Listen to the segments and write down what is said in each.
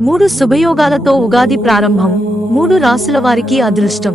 మూడు శుభయోగాలతో ఉగాది ప్రారంభం మూడు రాసుల వారికి అదృష్టం.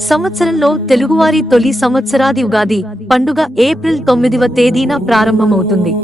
సంవత్సరంలో తెలుగువారి తొలి సంవత్సరాది ఉగాది పండుగ ఏప్రిల్ తొమ్మిదివ తేదీన ప్రారంభమవుతుంది.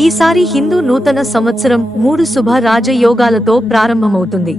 ఈసారి హిందూ నూతన సంవత్సరం మూడు శుభ రాజయోగాలతో ప్రారంభమవుతుంది.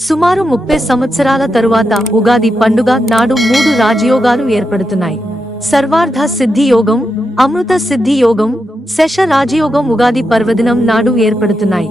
సుమారు ముప్పై సంవత్సరాల తరువాత ఉగాది పండుగ నాడు మూడు రాజయోగాలు ఏర్పడుతున్నాయి. సర్వార్థ సిద్ధి యోగం అమృత సిద్ధి యోగం శశ రాజయోగం ఉగాది పర్వదినం నాడు ఏర్పడుతున్నాయి.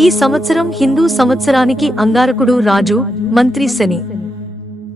ఈ సంవత్సరం హిందూ సంవత్సరానికి అంగారకుడు రాజు మంత్రి శని.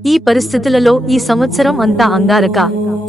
ఈ పరిస్థితులలో ఈ సంవత్సరం అంతా అంగారక.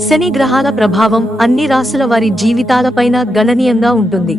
శని గ్రహాల ప్రభావం అన్ని రాసుల వారి జీవితాలపైన గణనీయంగా ఉంటుంది.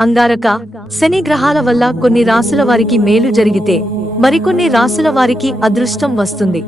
అంగారక శని గ్రహాల వల్ల కొన్ని రాసుల వారికి మేలు జరిగితే మరికొన్ని రాసుల వారికి అదృష్టం వస్తుంది.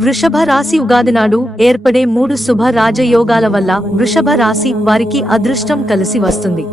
వృషభ రాశి ఉగాది నాడు ఏర్పడే మూడు శుభ రాజయోగాల వల్ల వృషభ రాశి వారికి అదృష్టం కలిసి వస్తుంది.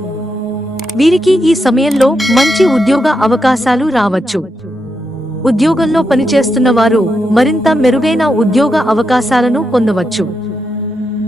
వీరికి ఈ సమయంలో మంచి ఉద్యోగ అవకాశాలు రావచ్చు. ఉద్యోగంలో పనిచేస్తున్న వారు మరింత మెరుగైన ఉద్యోగ అవకాశాలను పొందవచ్చు.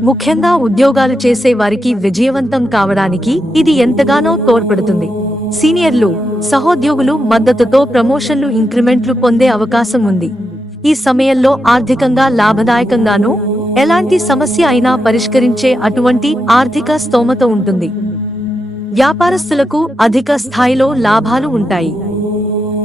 ముఖ్యంగా ఉద్యోగాలు చేసే వారికి విజయవంతం కావడానికి ఇది ఎంతగానో తోడ్పడుతుంది. సీనియర్లు సహోద్యోగులు మద్దతుతో ప్రమోషన్లు ఇంక్రిమెంట్లు పొందే అవకాశం ఉంది. ఈ సమయంలో ఆర్థికంగా లాభదాయకంగానూ ఎలాంటి సమస్య అయినా పరిష్కరించే అటువంటి ఆర్థిక స్తోమత ఉంటుంది. వ్యాపారస్తులకు అధిక స్థాయిలో లాభాలు ఉంటాయి.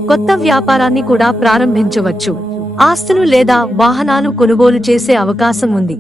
కొత్త వ్యాపారాన్ని కూడా ప్రారంభించవచ్చు. ఆస్తులు లేదా వాహనాలు కొనుగోలు చేసే అవకాశం ఉంది.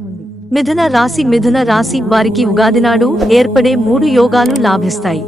మిథున రాశి మిథున రాశి వారికి ఉగాది నాడు ఏర్పడే మూడు యోగాలు లాభిస్తాయి.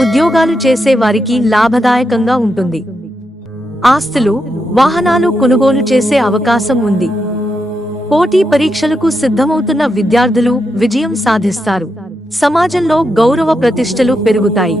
ఉద్యోగాలు చేసే వారికి లాభదాయకంగా ఉంటుంది. ఆస్తులు వాహనాలు కొనుగోలు చేసే అవకాశం ఉంది. పోటీ పరీక్షలకు సిద్ధమవుతున్న విద్యార్థులు విజయం సాధిస్తారు. సమాజంలో గౌరవ ప్రతిష్టలు పెరుగుతాయి.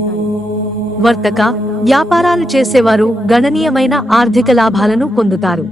వర్తక వ్యాపారాలు చేసేవారు గణనీయమైన ఆర్థిక లాభాలను పొందుతారు.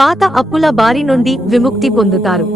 పాత అప్పుల బారి నుండి విముక్తి పొందుతారు.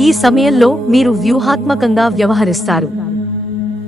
ఈ సమయంలో మీరు వ్యూహాత్మకంగా వ్యవహరిస్తారు.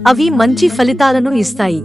అవి మంచి ఫలితాలను ఇస్తాయి.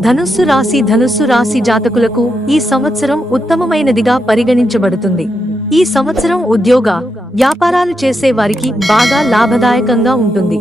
ధనుస్సు రాశి ధనుస్సు రాశి జాతకులకు ఈ సంవత్సరం ఉత్తమమైనదిగా పరిగణించబడుతుంది. ఈ సంవత్సరం ఉద్యోగ వ్యాపారాలు చేసే వారికి బాగా లాభదాయకంగా ఉంటుంది.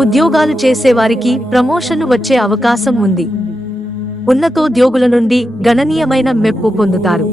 ఉద్యోగాలు చేసే వారికి ప్రమోషన్లు వచ్చే అవకాశం ఉంది. ఉన్నతోద్యోగుల నుండి గణనీయమైన మెప్పు పొందుతారు.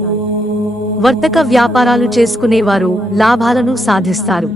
వర్తక వ్యాపారాలు చేసుకునేవారు లాభాలను సాధిస్తారు.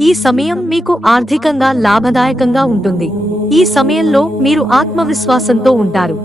ఈ సమయం మీకు ఆర్థికంగా లాభదాయకంగా ఉంటుంది. ఈ సమయంలో మీరు ఆత్మవిశ్వాసంతో ఉంటారు.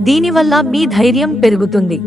దీనివల్ల మీ ధైర్యం పెరుగుతుంది.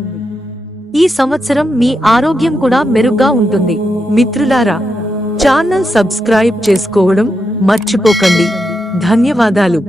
ఈ సంవత్సరం మీ ఆరోగ్యం కూడా మెరుగ్గా ఉంటుంది. మిత్రులారా ఛానల్ సబ్స్క్రైబ్ చేసుకోవడం మర్చిపోకండి. ధన్యవాదాలు.